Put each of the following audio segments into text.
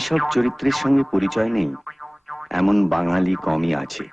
এইসব চরিত্রের সঙ্গে পরিচয় নেই। এমন বাঙালি কমই আছে।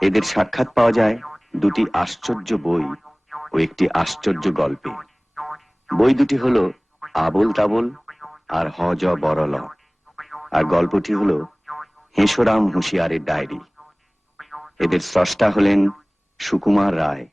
এদের সাক্ষাৎ পাওয়া যায় দুটি আশ্চর্য বই ও একটি আশ্চর্য গল্পে। বই দুটি হলো আবল তাবল আর হজ বরল আর গল্পটি হলো হেঁসরাম হুঁশিয়ারের ডায়েরি। এদের স্রষ্টা হলেন সুকুমার রায়,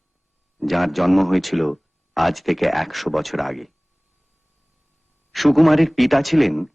যার জন্ম হয়েছিল আজ থেকে একশো বছর আগে। সুকুমারের পিতা ছিলেন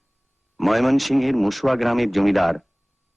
ময়মনসিংহের মুসুয়া গ্রামের জমিদার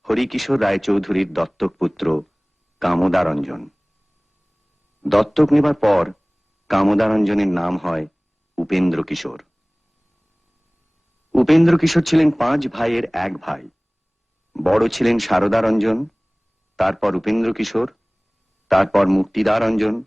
হরিকিশোর রায় চৌধুরীর দত্তক পুত্র কামদারঞ্জন। দত্তক নেবার পর কামদারঞ্জনের নাম হয় উপেন্দ্র কিশোর। উপেন্দ্র কিশোর ছিলেন পাঁচ ভাইয়ের এক ভাই। বড় ছিলেন শারদারঞ্জন তারপর উপেন্দ্র কিশোর, তারপর মুক্তিদারঞ্জন,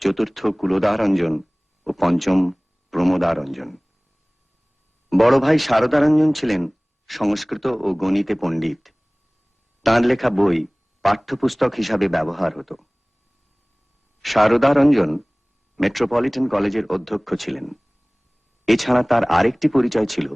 চতুর্থ কুলদারঞ্জন ও পঞ্চম প্রমোদারঞ্জন। বড় ভাই শারদারঞ্জন ছিলেন সংস্কৃত ও গণিতে পণ্ডিত। তাঁর লেখা বই পাঠ্যপুস্তক হিসাবে ব্যবহার হতো। শারদারঞ্জন মেট্রোপলিটন কলেজের অধ্যক্ষ ছিলেন। এছাড়া তার আরেকটি পরিচয় ছিল,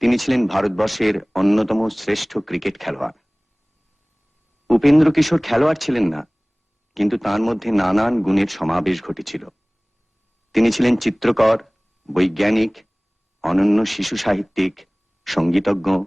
তিনি ছিলেন ভারতবর্ষের অন্যতম শ্রেষ্ঠ ক্রিকেট খেলোয়াড়। উপেন্দ্র কিশোর খেলোয়াড় ছিলেন না, কিন্তু তার মধ্যে নানান গুণের সমাবেশ ঘটেছিল। তিনি ছিলেন চিত্রকর, বৈজ্ঞানিক অনন্য শিশু সাহিত্যিক, সঙ্গীতজ্ঞ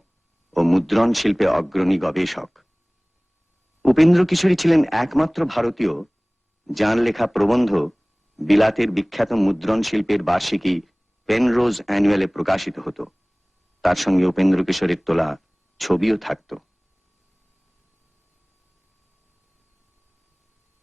ও মুদ্রণ শিল্পে অগ্রণী গবেষক। উপেন্দ্র কিশোরী ছিলেন একমাত্র ভারতীয় যার লেখা প্রবন্ধ বিলাতের বিখ্যাত মুদ্রণ শিল্পের বার্ষিকী পেনরোজ অ্যানুয়ালে প্রকাশিত হতো। তার সঙ্গে উপেন্দ্র কিশোরের তোলা ছবিও থাকত।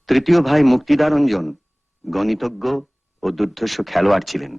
তৃতীয় ভাই মুক্তিদারঞ্জন গণিতজ্ঞ ও দুর্ধর্ষ খেলোয়াড় ছিলেন।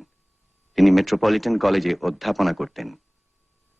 তিনি মেট্রোপলিটন কলেজে অধ্যাপনা করতেন।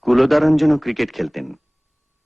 কুলদারঞ্জনও ক্রিকেট খেলতেন।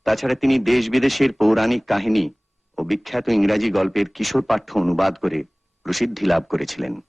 তাছাড়া তিনি দেশ বিদেশের পৌরাণিক কাহিনী ও বিখ্যাত ইংরাজি গল্পের কিশোর পাঠ্য অনুবাদ করে প্রসিদ্ধি লাভ করেছিলেন।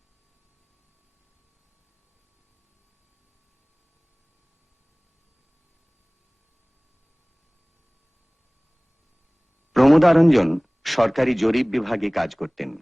প্রমোদারঞ্জন সরকারি জরিপ বিভাগে কাজ করতেন।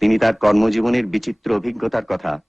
তিনি তার কর্মজীবনের বিচিত্র অভিজ্ঞতার কথা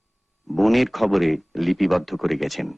বনের খবরে লিপিবদ্ধ করে গেছেন।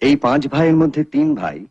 এই পাঁচ ভাইয়ের মধ্যে তিন ভাই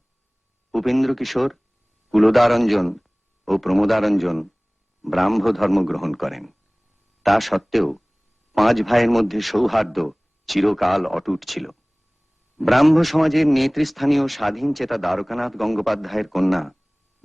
উপেন্দ্র কিশোর, কুলদারঞ্জন ও প্রমোদারঞ্জন ব্রাহ্ম ধর্ম গ্রহণ করেন। তা সত্ত্বেও পাঁচ ভাইয়ের মধ্যে সৌহার্দ্য চিরকাল অটুট ছিল। ব্রাহ্ম সমাজের নেতৃস্থানীয় স্বাধীন চেতা দ্বারকানাথ গঙ্গোপাধ্যায়ের কন্যা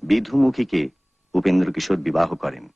বিধুমুখীকে উপেন্দ্র কিশোর বিবাহ করেন।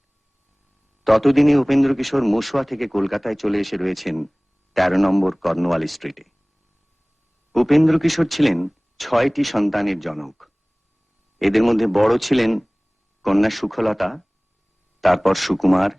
ততদিনে উপেন্দ্র কিশোর মুসুয়া থেকে কলকাতায় চলে এসে রয়েছেন তেরো নম্বর কর্নওয়ালি স্ট্রিটে। উপেন্দ্র কিশোর ছিলেন ছয়টি সন্তানের জনক। এদের মধ্যে বড় ছিলেন কন্যা সুখলতা, তারপর সুকুমার,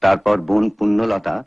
তারপর বোন পুণ্যলতা,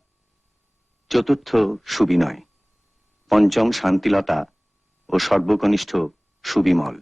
চতুর্থ সুবিনয়, পঞ্চম শান্তিলতা ও সর্বকনিষ্ঠ সুবিমল।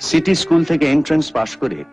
সিটি স্কুল থেকে এন্ট্রান্স পাশ করে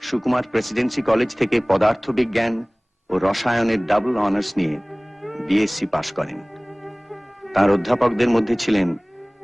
সুকুমার প্রেসিডেন্সি কলেজ থেকে পদার্থ বিজ্ঞান ও রসায়নের ডাবল অনার্স নিয়ে বিএসসি পাশ করেন। তার অধ্যাপকদের মধ্যে ছিলেন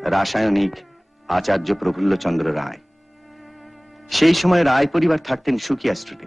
রাসায়নিক আচার্য প্রফুল্লচন্দ্র রায়। সেই সময় রায় পরিবার থাকতেন সুকিয়া স্ট্রিটে।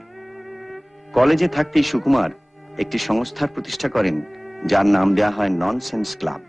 কলেজে থাকতেই সুকুমার একটি সংস্থার প্রতিষ্ঠা করেন, যার নাম দেয়া হয় ননসেন্স ক্লাব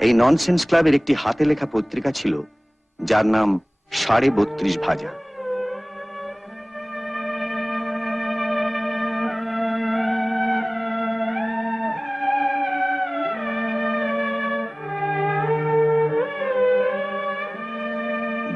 এই ননসেন্স ক্লাবের একটি হাতে লেখা পত্রিকা ছিল, যার নাম সাড়ে বত্রিশ ভাজা।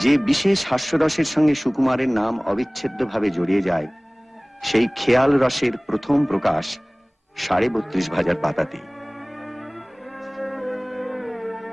যে বিশেষ হাস্যরসের সঙ্গে সুকুমারের নাম অবিচ্ছেদ্যভাবে জড়িয়ে যায়, সেই খেয়াল রসের প্রথম প্রকাশ সাড়ে বত্রিশ ভাজার পাতাতে।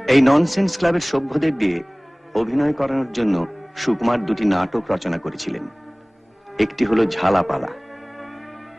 এই ননসেন্স ক্লাবের সভ্যদের দিয়ে অভিনয় করানোর জন্য সুকুমার দুটি নাটক রচনা করেছিলেন। একটি হলো ঝালাপালা।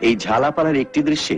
এই ঝালাপালার একটি দৃশ্যে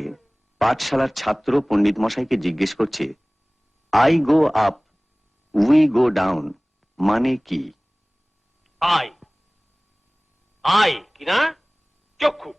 পাঠশালার ছাত্র পণ্ডিত মশাইকে জিজ্ঞেস করছে I go up we go down মানে কি? আই আই কি না? চক্ষু।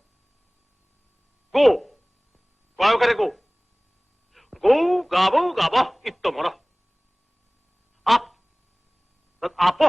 গো। কয়কারে গো। গৌ গাবো গাব ইত্যমর আপ। আপ।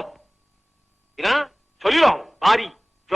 কি না? শরীর বাড়ি। জ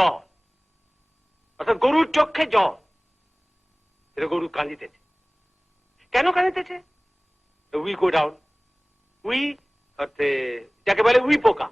অর্থাৎ গরুর চক্ষে জ এটা গরু কাঁদিতেছে। কেন কাঁদিতেছে? উই গো ডাউন উই অর্থে, যাকে বলে উই পোকা।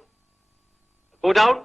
গো ডাউন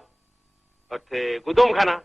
অর্থে গুদমখানা।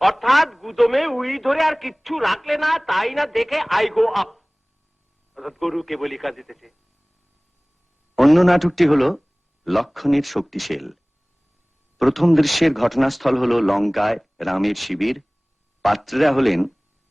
অর্থাৎ গুদমে উই ধরে আর কিচ্ছু রাখলে না, তাই না দেখে আই গো আপ অর্থাৎ গরুকে বলি কাজ দিতেছে। অন্য নাটকটি হলো লক্ষণের শক্তিশীল। প্রথম দৃশ্যের ঘটনাস্থল হলো লঙ্কায় রামের শিবির। পাত্ররা হলেন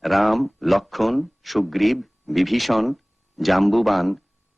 রাম, লক্ষণ, সুগ্রীব, বিভীষণ, জাম্বুবান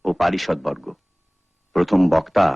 ও পারিষদবর্গ। প্রথম বক্তা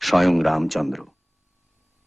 স্বয়ং রামচন্দ্র।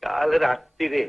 কাল রাত্রিরে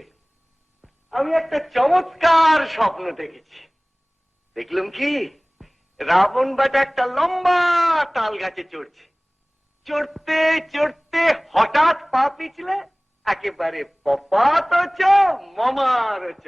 আমি একটা চমৎকার স্বপ্ন দেখেছি। দেখলাম কি? রাবণ বাটা একটা লম্বা তাল গাছে চড়ছে। চড়তে চড়তে হঠাৎ পা পিছলে একেবারে পপাত চ মমার চ।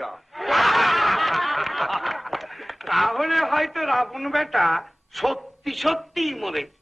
তাহলে হয়তো রাবণ বেটা সত্যি সত্যি মরেছে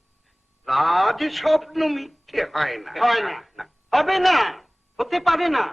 রাজ স্বপ্ন মিথ্যে হয় না। হয় না। হবে না। হতে পারে না।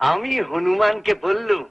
আমি হনুমানকে বললুম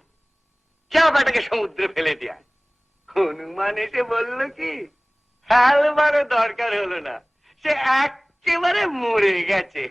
চা বেটাকে সমুদ্রে ফেলে দেয়া। হনুমান এসে বলল কি ফেলবারও দরকার হলো না। সে একেবারে মরে গেছে।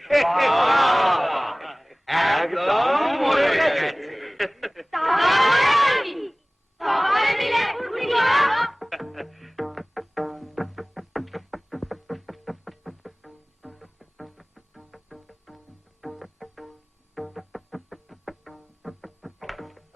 একদম মরে গেছে। তাই মিলে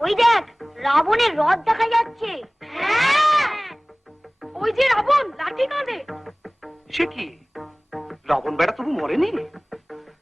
ওই দেখ রাবণের রথ দেখা যাচ্ছে। হ্যাঁ। ওই যে রাবণ লাঠি কাঁধে সে কি? রাবণ বেটা তবু মরেনি?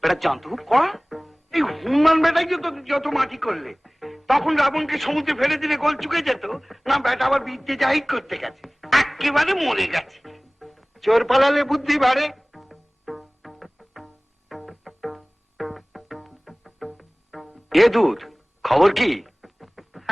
বেটা জানতো খুব কড়া। এই হনুমান বেটাই যত যত মাটি করলে। তখন রাবণকে সমুদ্রে ফেলে দিলে গোল চুকে যেত। না বেটা আবার বিদ্যে জাহির করতে গেছে। একেবারে মরে গেছে। চোর পালালে বুদ্ধি বাড়ে। এ দূর খবর কি?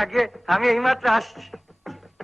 আগে আমি এইমাত্র আসছি।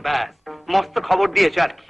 ব্যাস মস্ত খবর দিয়েছে আর কি।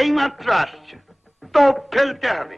এই মাত্র আসছে। তো ফেলতে হবে।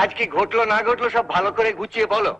আজ কি ঘটলো না ঘটলো সব ভালো করে গুছিয়ে বলো।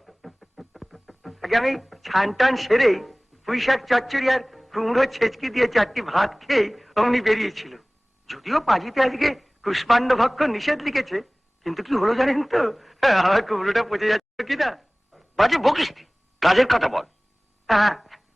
আগে আমি ছান টান সেরেই পুঁই শাক চচ্চড়ি আর কুমড়ো ছেচকি দিয়ে চারটি ভাত খেয়ে অমনি বেরিয়েছিল। যদিও পাঁজিতে আজকে কুষ্মাণ্ড ভক্ষ নিষেধ লিখেছে কিন্তু কি হলো জানেন তো? আমার কুমড়োটা পচে যাচ্ছে কিনা? বাজে বকিস কাজের কথা বল।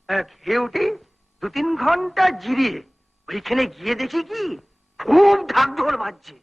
খেয়ে দু তিন ঘণ্টা জিরিয়ে ওইখানে গিয়ে দেখি কি? খুব ঢাক ঢোল বাজছে।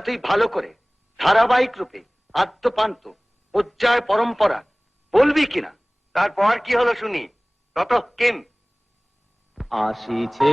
তুই ভালো করে ধারাবাহিক রূপে আত্মপান্ত পর্যায় পরম্পরা বলবি কিনা তারপর কি হলো শুনি তত কেম আসিছে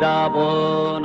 রাবণ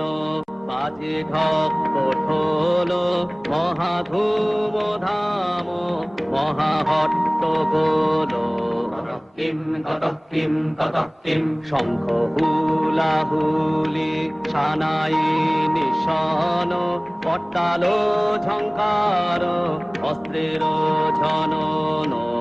বাজে ঢক কঠোল মহাধূম ধাম মহাহট্ট গোল। কিম তত কিম তত কিম শঙ্খ হুলাহুলি সানাই নিশন পট্টালো ঝঙ্কার অস্ত্রের ঝনন।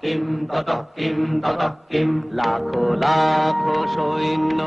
কিম, তত কিম তত কিম। লাখো লাখো সৈন্য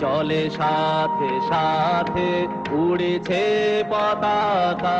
চলে সাথে সাথে উড়েছে পতাকা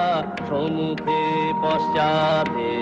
সম্মুখে পশ্চাতে।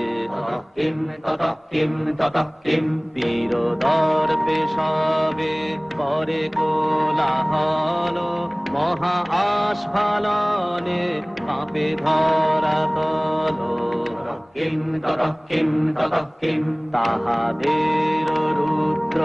কিম, তত কিম তত কিম বীর দর্পে সবে করে কোলাহল মহা আস্ফালনে কাঁপে ধরা তল কিম তত কিম তত কিম তাহাদের রুদ্র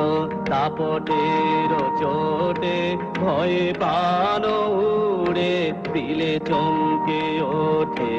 দাপটের চোটে ভয়ে পান উড়ে দিলে চমকে ওঠে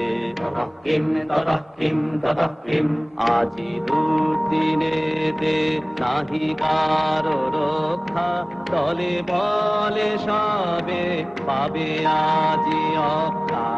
কিম তত কিম তত কিম আজি দুর্দিনেতে নাহি কারও রক্ষা তলে বলে সবে পাবে আজি অক্ষা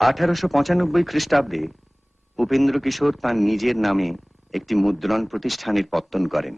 আঠারোশো পঁচানব্বই খ্রিস্টাব্দে উপেন্দ্র কিশোর তার নিজের নামে একটি মুদ্রণ প্রতিষ্ঠানের পত্তন করেন।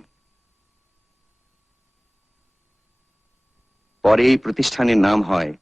পরে এই প্রতিষ্ঠানের নাম হয়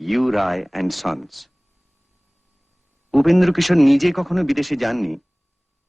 U Ray and sons. Upendra Kishore নিজে কখনো বিদেশে যাননি,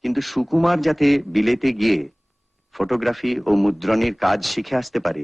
কিন্তু সুকুমার যাতে বিলেতে গিয়ে ফটোগ্রাফি ও মুদ্রণের কাজ শিখে আসতে পারে,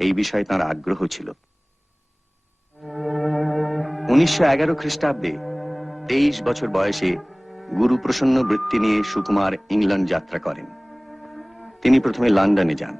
এই বিষয়ে তার আগ্রহ ছিল। উনিশশো এগারো খ্রিস্টাব্দে তেইশ বছর বয়সে গুরুপ্রসন্ন বৃত্তি নিয়ে সুকুমার ইংল্যান্ড যাত্রা করেন। তিনি প্রথমে লন্ডনে যান।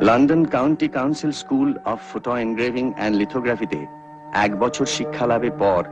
London county council school of photo engraving and লিথোগ্রাফিতে এক বছর শিক্ষা লাভের পর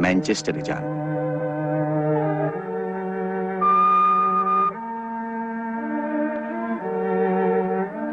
ম্যানচেস্টারে যান।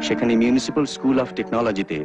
সেখানে মিউনিসিপ্যাল স্কুল অফ টেকনোলজিতে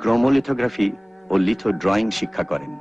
ক্রোমোলিথোগ্রাফি ও লিথো ড্রয়িং শিক্ষা করেন।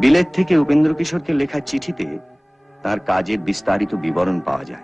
বিলেত থেকে উপেন্দ্র কিশোরকে লেখা চিঠিতে তার কাজের বিস্তারিত বিবরণ পাওয়া যায়।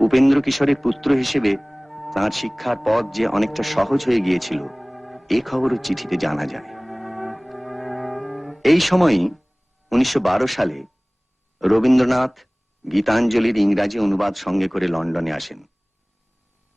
উপেন্দ্র কিশোরের পুত্র হিসেবে তার শিক্ষার পথ যে অনেকটা সহজ হয়ে গিয়েছিল, এ খবরও চিঠিতে জানা যায়। এই সময়ই উনিশশো বারো সালে রবীন্দ্রনাথ গীতাঞ্জলির ইংরাজি অনুবাদ সঙ্গে করে লন্ডনে আসেন।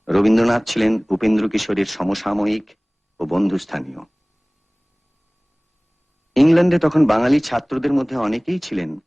রবীন্দ্রনাথ ছিলেন উপেন্দ্র কিশোরের সমসাময়িক ও বন্ধুস্থানীয় ইংল্যান্ডে তখন বাঙালি ছাত্রদের মধ্যে অনেকেই ছিলেন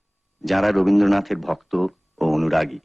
যারা রবীন্দ্রনাথের ভক্ত ও অনুরাগী।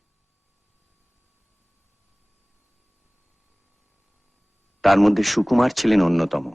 তার মধ্যে সুকুমার ছিলেন অন্যতম।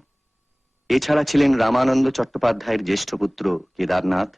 এছাড়া ছিলেন রামানন্দ চট্টোপাধ্যায়ের জ্যেষ্ঠ পুত্র কেদারনাথ,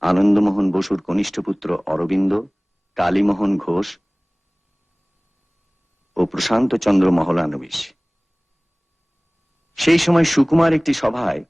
আনন্দমোহন বসুর কনিষ্ঠ পুত্র অরবিন্দ, কালীমোহন ঘোষ ও প্রশান্ত চন্দ্র মহলানবিশ। সেই সময় সুকুমার একটি সভায়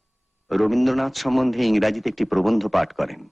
রবীন্দ্রনাথ সম্বন্ধে ইংরাজিতে একটি প্রবন্ধ পাঠ করেন।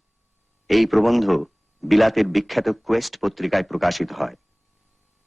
এই প্রবন্ধ বিলাতের বিখ্যাত কোয়েস্ট পত্রিকায় প্রকাশিত হয়।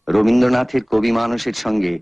রবীন্দ্রনাথের কবি মানসের সঙ্গে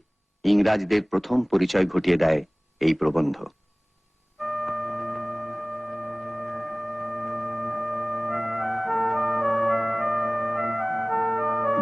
ইংরাজদের প্রথম পরিচয় ঘটিয়ে দেয় এই প্রবন্ধ।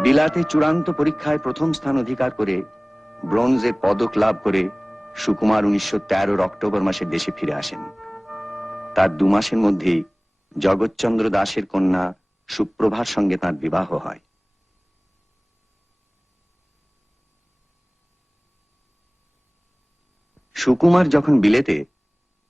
বিলাতে চূড়ান্ত পরীক্ষায় প্রথম স্থান অধিকার করে ব্রোঞ্জে পদক লাভ করে সুকুমার উনিশশো তেরোর অক্টোবর মাসে দেশে ফিরে আসেন। তার দু মাসের মধ্যেই জগৎচন্দ্র দাসের কন্যা সুপ্রভার সঙ্গে তার বিবাহ হয়। সুকুমার যখন বিলেতে,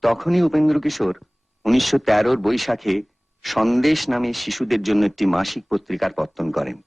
তখনই উপেন্দ্র কিশোর উনিশশো তেরোর বৈশাখে সন্দেশ নামে শিশুদের জন্য একটি মাসিক পত্রিকার পত্তন করেন।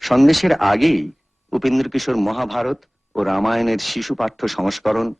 সন্দেশের আগেই উপেন্দ্র কিশোর মহাভারত ও রামায়ণের শিশু পাঠ্য সংস্করণ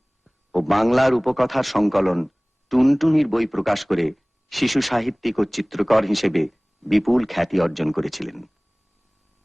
ও বাংলার উপকথার সংকলন টুনটুনির বই প্রকাশ করে শিশু সাহিত্যিক ও চিত্রকর হিসেবে বিপুল খ্যাতি অর্জন করেছিলেন।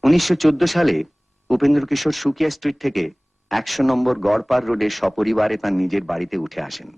উনিশশো চোদ্দ সালে উপেন্দ্র কিশোর সুকিয়া স্ট্রিট থেকে একশো নম্বর গড়পার রোডে সপরিবারে তার নিজের বাড়িতে উঠে আসেন।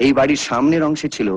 এই বাড়ির সামনের অংশে ছিল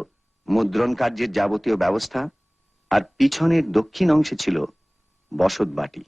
মুদ্রণ কার্যের যাবতীয় ব্যবস্থা আর পিছনের দক্ষিণ অংশে ছিল বসত বাটি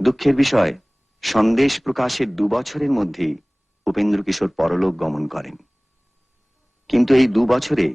দুঃখের বিষয়, সন্দেশ প্রকাশের দু বছরের মধ্যেই উপেন্দ্র কিশোর পরলোক গমন করেন। কিন্তু এই দু বছরে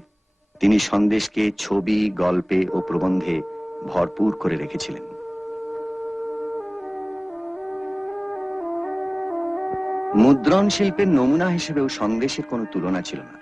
তিনি সন্দেশকে ছবি, গল্পে ও প্রবন্ধে ভরপুর করে রেখেছিলেন। মুদ্রণ শিল্পের নমুনা হিসেবেও সন্দেশের কোনো তুলনা ছিল না।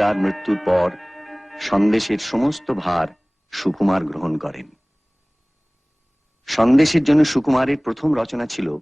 পিতার মৃত্যুর পর সন্দেশের সমস্ত ভার সুকুমার গ্রহণ করেন। সন্দেশের জন্য সুকুমারের প্রথম রচনা ছিল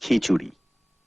খিচুড়ি,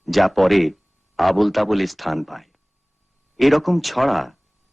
যা পরে আবল তাবলে স্থান পায়। এরকম ছড়া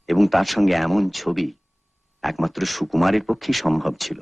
এবং তার সঙ্গে এমন ছবি একমাত্র সুকুমারের পক্ষেই সম্ভব ছিল।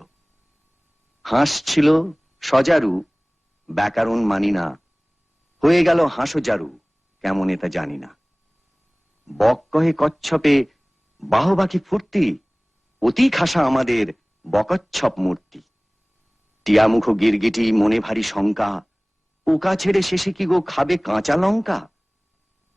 হাঁস ছিল সজারু, ব্যাকরণ মানি না হয়ে গেল হাঁসো জারু কেমন এটা জানি না। বক কহে কচ্ছপে বাহবাকি ফুর্তি, অতি খাসা আমাদের বকচ্ছপ মূর্তি। টিয়ামুখ গিরগিটি মনে ভারী শঙ্কা, পোকা ছেড়ে শেষে কি গো খাবে কাঁচা লঙ্কা?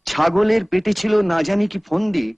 ছাগলের পেটে ছিল না জানি কি ফন্দি,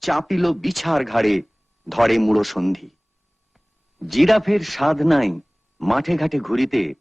চাপিল বিছার ঘাড়ে ধরে মুড়ো সন্ধি। জিরাফের স্বাদ নাই মাঠে ঘাটে ঘুরিতে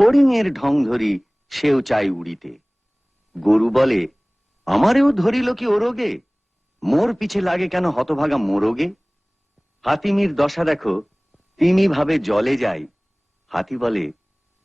হরিণের ঢং ধরি সেও চাই উড়িতে। গরু বলে আমারেও ধরিল কি ওরোগে মোর পিছে লাগে কেন হতভাগা মোরগে হাতিমির দশা দেখো তিনি ভাবে জলে যাই হাতি বলে,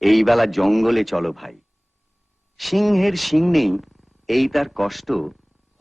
এই বেলা জঙ্গলে চলো ভাই। সিংহের সিং নেই, এই তার কষ্ট।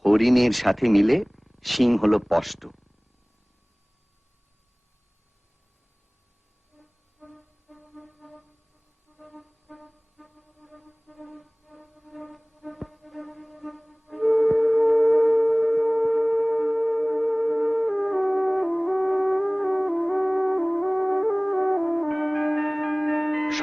হরিণের সাথে মিলে সিং হলো স্পষ্ট।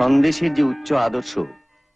সন্দেশের যে উচ্চ আদর্শ,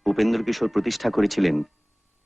উপেন্দ্র কিশোর প্রতিষ্ঠা করেছিলেন,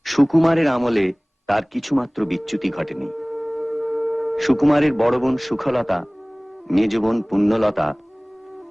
সুকুমারের আমলে তার কিছুমাত্র বিচ্যুতি ঘটেনি। সুকুমারের বড় বোন সুখলতা, মেজ বোন পুণ্যলতা,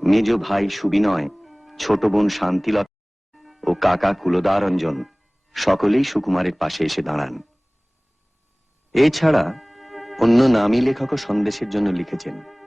মেজ ভাই সুবিনয়, ছোট বোন শান্তিলতা ও কাকা কুলদারঞ্জন সকলেই সুকুমারের পাশে এসে দাঁড়ান। এছাড়া অন্য নামী লেখকও সন্দেশের জন্য লিখেছেন।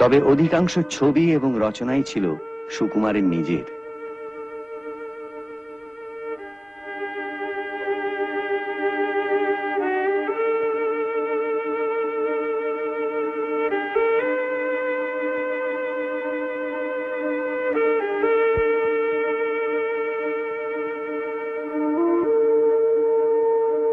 তবে অধিকাংশ ছবি এবং রচনাই ছিল সুকুমারের নিজের।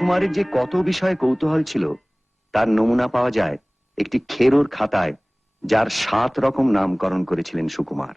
সুকুমারের যে কত বিষয়ে কৌতূহল ছিল, তার নমুনা পাওয়া যায় একটি খেরোর খাতায়, যার সাত রকম নামকরণ করেছিলেন সুকুমার।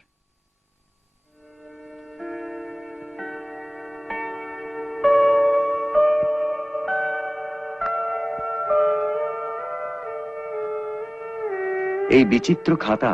এই বিচিত্র খাতা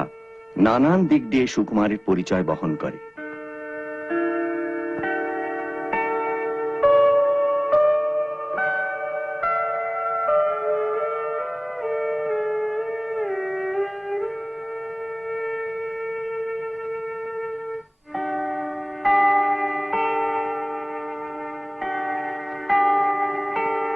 নানান দিক দিয়ে সুকুমারের পরিচয় বহন করে।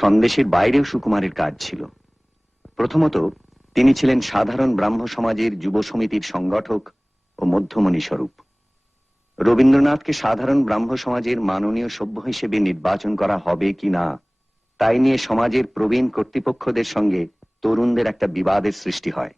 সন্দেশের বাইরেও সুকুমারের কাজ ছিল। প্রথমত, তিনি ছিলেন সাধারণ ব্রাহ্ম সমাজের যুব সমিতির সংগঠক ও মধ্যমণি স্বরূপ। রবীন্দ্রনাথকে সাধারণ ব্রাহ্ম সমাজের মাননীয় সভ্য হিসেবে নির্বাচন করা হবে কি না, তাই নিয়ে সমাজের প্রবীণ কর্তৃপক্ষদের সঙ্গে তরুণদের একটা বিবাদের সৃষ্টি হয়।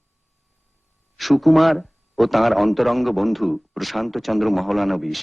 সুকুমার ও তার অন্তরঙ্গ বন্ধু প্রশান্ত চন্দ্র মহলানবিশ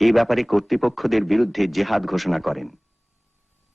এই ব্যাপারে কর্তৃপক্ষদের বিরুদ্ধে জেহাদ ঘোষণা করেন।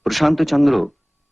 প্রশান্ত চন্দ্র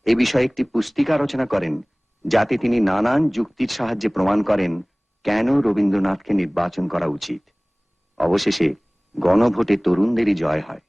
এ বিষয়ে একটি পুস্তিকা রচনা করেন, যাতে তিনি নানান যুক্তির সাহায্যে প্রমাণ করেন কেন রবীন্দ্রনাথকে নির্বাচন করা উচিত। অবশেষে গণভোটে তরুণদেরই জয় হয়।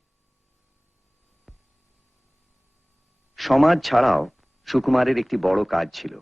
সমাজ ছাড়াও সুকুমারের একটি বড় কাজ ছিল।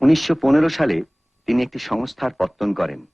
উনিশশো পনেরো সালে তিনি একটি সংস্থার পত্তন করেন।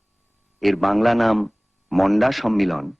এর বাংলা নাম মন্ডা সম্মিলন,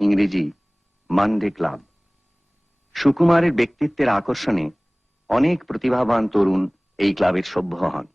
ইংরেজি মানডে ক্লাব। সুকুমারের ব্যক্তিত্বের আকর্ষণে অনেক প্রতিভাবান তরুণ এই ক্লাবের সভ্য হন।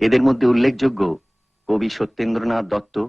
এদের মধ্যে উল্লেখযোগ্য কবি সত্যেন্দ্রনাথ দত্ত,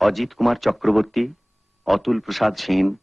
অজিত কুমার চক্রবর্তী, অতুল প্রসাদ সেন,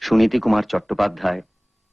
সুনীতি কুমার চট্টোপাধ্যায়,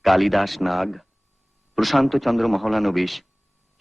কালিদাস নাগ, প্রশান্ত চন্দ্র মহলানবিশ,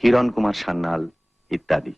হিরণ কুমার সান্যাল ইত্যাদি।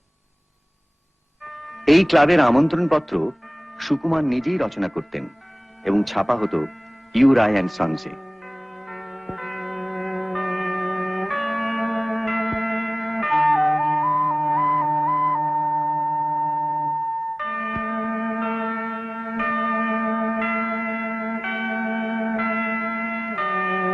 এই ক্লাবের আমন্ত্রণপত্র সুকুমার নিজেই রচনা করতেন এবং ছাপা হতো ইউ রায় অ্যান্ড সনসে।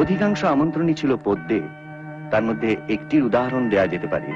অধিকাংশ আমন্ত্রণই ছিল পদ্যে তার মধ্যে একটির উদাহরণ দেয়া যেতে পারে।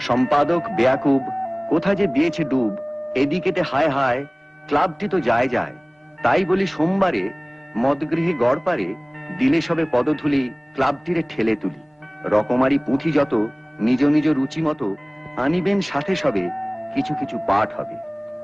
সম্পাদক বেয়াকুব কোথা যে দিয়েছে ডুব এদিকেতে হায় হায়, ক্লাবটি তো যায় যায়। তাই বলি সোমবারে, মদগৃহে গড় পারে, দিলে সবে পদধুলি ক্লাবটিরে ঠেলে তুলি। রকমারি পুঁথি যত, নিজ নিজ রুচি মতো, আনিবেন সাথে সবে, কিছু কিছু পাঠ হবে।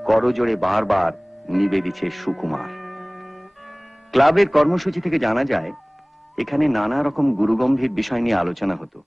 করজোড়ে বারবার নিবেদিছে সুকুমার। ক্লাবের কর্মসূচি থেকে জানা যায় এখানে নানা রকম গুরুগম্ভীর বিষয় নিয়ে আলোচনা হতো।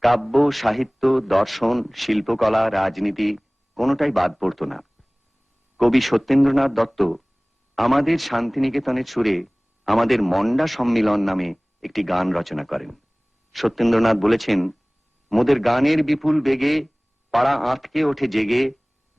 কাব্য, সাহিত্য, দর্শন, শিল্পকলা, রাজনীতি, কোনোটাই বাদ পড়তো না। কবি সত্যেন্দ্রনাথ দত্ত আমাদের শান্তিনিকেতনের সুরে আমাদের মন্ডা সম্মিলন নামে একটি গান রচনা করেন। সত্যেন্দ্রনাথ বলেছেন, মোদের গানের বিপুল বেগে পাড়া আঁতকে ওঠে জেগে,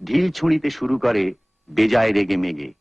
ঢিল ছুঁড়িতে শুরু করে বেজায় রেগে মেগে।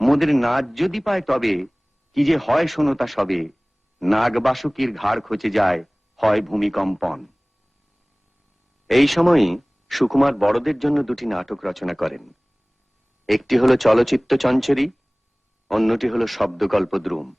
মোদের নাচ যদি পায় তবে, কি যে হয় শোনো তা সবে নাগবাসুকির ঘাড় খচে যায়, হয় ভূমিকম্পন। এই সময়ই সুকুমার বড়দের জন্য দুটি নাটক রচনা করেন। একটি হলো চলচ্চিত্র চঞ্চরী, অন্যটি হলো শব্দকল্প দ্রুম।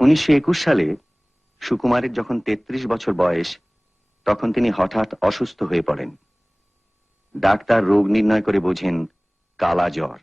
উনিশশো একুশ সালে সুকুমারের যখন তেত্রিশ বছর বয়স, তখন তিনি হঠাৎ অসুস্থ হয়ে পড়েন। ডাক্তার রোগ নির্ণয় করে বোঝেন, কালা জ্বর।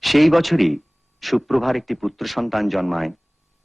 সেই বছরই সুপ্রভার একটি পুত্র সন্তান জন্মায়,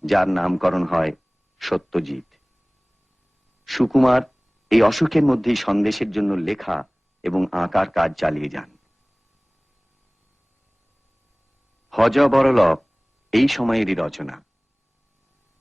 যার নামকরণ হয় সত্যজিৎ। সুকুমার এই অসুখের মধ্যেই সন্দেশের জন্য লেখা এবং আঁকার কাজ চালিয়ে যান। হজ বরল এই সময়েরই রচনা।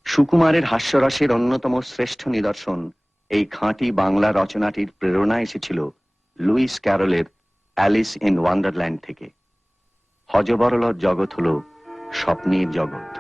সুকুমারের হাস্যরসের অন্যতম শ্রেষ্ঠ নিদর্শন এই খাঁটি বাংলা রচনাটির প্রেরণা এসেছিল লুইস ক্যারলের অ্যালিস ইন ওয়ান্ডারল্যান্ড থেকে। হজবরলর জগৎ হল স্বপ্নের জগৎ।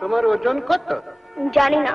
তোমার ওজন কত? জানি না।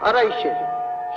আড়াইশে।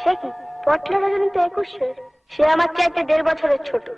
সে কি? পটলা রজনী তো একুশে। সে আমার চাইতে দেড় বছরের ছোট।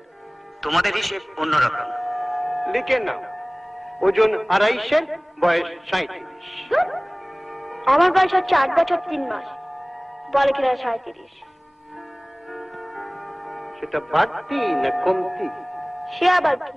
তোমাদের হিসেব অন্যরকম। লিখে নাও। ওজন আড়াইশে বয়স সাঁত্রিশ আমার বয়স হচ্ছে আট বছর তিন মাস। বলে কিনা সাঁত্রিশ সেটা বাড়তি না কমতি? সে আবার কি?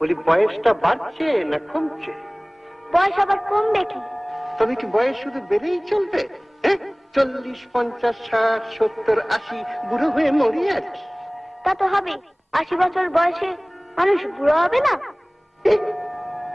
বলি বয়সটা বাড়ছে না কমছে? বয়স আবার কমবে কি? তবে কি বয়স শুধু বেড়েই চলবে? চল্লিশ পঞ্চাশ ষাট সত্তর আশি বুড়ো হয়ে মরি আর তা তো হবে আশি বছর বয়সে মানুষ বুড়ো হবে না?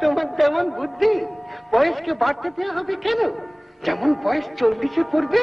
তোমার তেমন বুদ্ধি। বয়সকে বাড়তে দেওয়া হবে কেন? যেমন বয়স চল্লিশে পড়বে,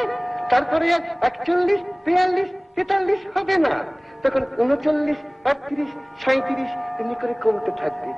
তারপরে আর একচল্লিশ, বিয়াল্লিশ, তেতাল্লিশ হবে না। তখন উনচল্লিশ, আটত্রিশ সাঁত্রিশ এমনি করে কমতে থাকবে।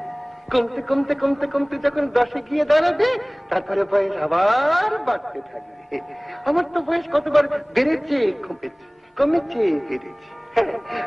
কমতে কমতে কমতে কমতে যখন দশে গিয়ে দাঁড়াবে, তারপরে বয়স আবার বাড়তে থাকবে। আমার তো বয়স কতবার বেড়েছে, কমেছে কমেছে ফিরেছি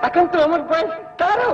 এখন তো আমার বয়স তারও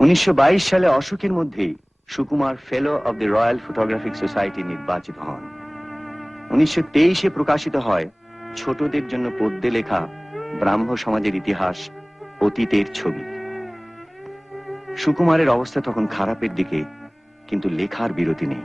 উনিশশো সালে অশোকের মধ্যেই Sukumar fellow of the Royal Photographic Society নির্বাচিত হন। উনিশশো তেইশে প্রকাশিত হয় ছোটদের জন্য পদ্যে লেখা ব্রাহ্ম সমাজের ইতিহাস, অতীতের ছবি। সুকুমারের অবস্থা তখন খারাপের দিকে, কিন্তু লেখার বিরতি নেই।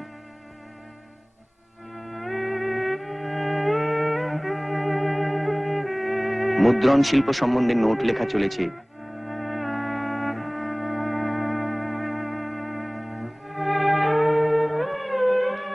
মুদ্রণ শিল্প সম্বন্ধে নোট লেখা চলেছে।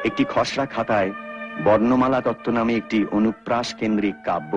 একটি খসড়া খাতায় বর্ণমালা তত্ত্ব নামে একটি অনুপ্রাস কেন্দ্রিক কাব্য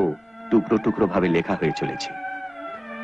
টুকরো টুকরো ভাবে লেখা হয়ে চলেছে।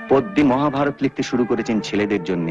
পদ্মে মহাভারত লিখতে শুরু করেছেন ছেলেদের জন্য।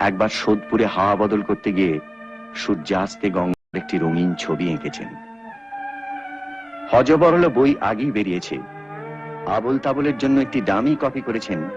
একবার সোদপুরে হাওয়া বদল করতে গিয়ে সূর্যাস্তে গঙ্গার একটি রঙিন ছবি এঁকেছেন। হজবরল বই আগেই বেরিয়েছে। আবল তাবলের জন্য একটি দামি কপি করেছেন,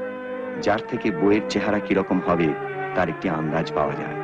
যার থেকে বইয়ের চেহারা কীরকম হবে তার একটি আন্দাজ পাওয়া যায়।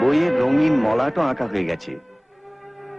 বইয়ের রঙিন মলাটও আঁকা হয়ে গেছে।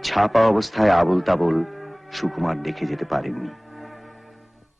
ছাপা অবস্থায় আবল তাবল সুকুমার দেখে যেতে পারেননি।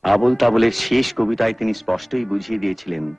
আবল তাবলের শেষ কবিতায় তিনি স্পষ্টই বুঝিয়ে দিয়েছিলেন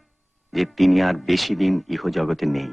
যে তিনি আর বেশি দিন ইহ জগতে নেই।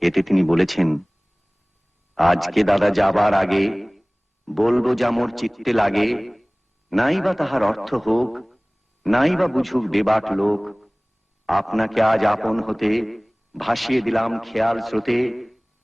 এতে তিনি বলেছেন আজকে দাদা যাবার আগে বলব যামর চিত্তে লাগে নাই বা তাহার অর্থ হোক নাই বা বুঝুক বেবাক লোক। আপনাকে আজ আপন হতে ভাসিয়ে দিলাম খেয়াল স্রোতে,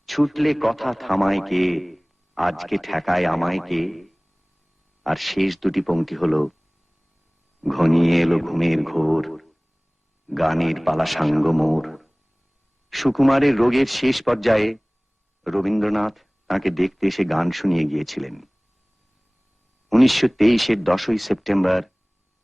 ছুটলে কথা থামায় কে, আজকে ঠেকায় আমায় কে। আর শেষ দুটি পংক্তি হলো, ঘনিয়ে এলো ঘুমের ঘোর, গানের পালা সাঙ্গ মোর। সুকুমারের রোগের শেষ পর্যায়ে রবীন্দ্রনাথ তাকে দেখতে এসে গান শুনিয়ে গিয়েছিলেন। উনিশশো তেইশের দশই সেপ্টেম্বর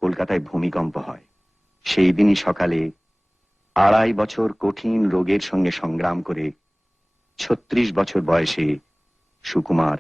কলকাতায় ভূমিকম্প হয়। সেই দিনই সকালে আড়াই বছর কঠিন রোগের সঙ্গে সংগ্রাম করে ছত্রিশ বছর বয়সে সুকুমার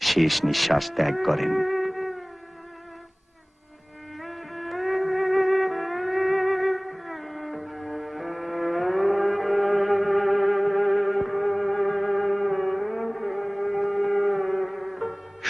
শেষ নিঃশ্বাস ত্যাগ করেন।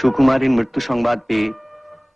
সুকুমারের মৃত্যু সংবাদ পেয়ে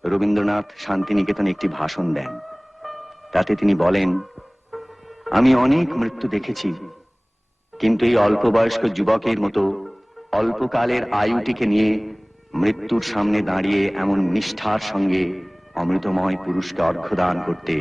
রবীন্দ্রনাথ শান্তিনিকেতনে একটি ভাষণ দেন। তাতে তিনি বলেন, আমি অনেক মৃত্যু দেখেছি, কিন্তু এই অল্প বয়স্ক যুবকের মতো অল্পকালের আয়ুটিকে নিয়ে মৃত্যুর সামনে দাঁড়িয়ে এমন নিষ্ঠার সঙ্গে অমৃতময় পুরুষকে অর্ঘ্যদান করতে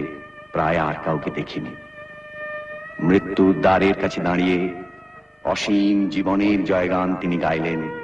প্রায় আর কাউকে দেখিনি। মৃত্যুর দ্বারের কাছে দাঁড়িয়ে অসীম জীবনের জয়গান তিনি গাইলেন।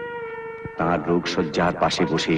তার রোগশয্যার পাশে বসে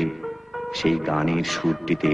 সেই গানের সুরটিতে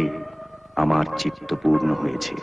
আমার চিত্ত পূর্ণ হয়েছে।